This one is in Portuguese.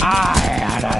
Ah, era.